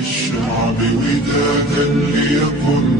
للشعب ودادا ليكن